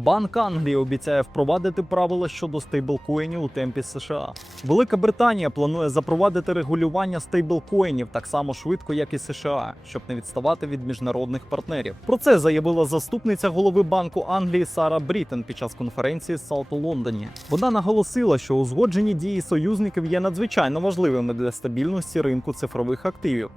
Банк Англії обіцяє впровадити правила щодо стейблкоїнів у темпі США. Велика Британія планує запровадити регулювання стейблкоїнів так само швидко, як і США, щоб не відставати від міжнародних партнерів. Про це заявила заступниця голови Банку Англії Сара Брітен під час конференції САЛТ у Лондоні. Вона наголосила, що узгоджені дії союзників є надзвичайно важливими для стабільності ринку цифрових активів,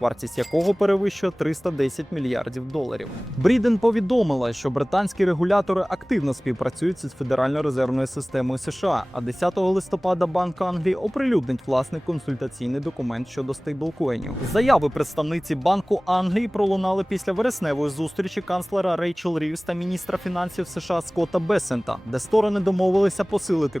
вартість якого перевищує 310 мільярдів доларів. Бріден повідомила, що британські регулятори активно співпрацюють з Федеральною резервною системою США. А 10 листопада Банк Англії оприлюднить власний консультаційний документ щодо стейблкоїнів. Заяви представниці Банку Англії пролунали після вересневої зустрічі канцлера Рейчел Рівс та міністра фінансів США Скотта Бесента, де сторони домовилися посилити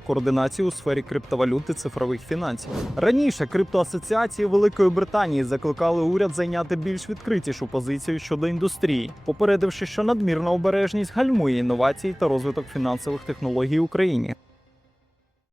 координацію у сфері криптовалют і цифрових фінансів. Раніше криптоасоціації Великої Британії закликали уряд зайняти більш відкритішу позицію щодо індустрії, попередивши, що надмірна обережність гальмує інновації та розвиток фінансових технологій в Україні.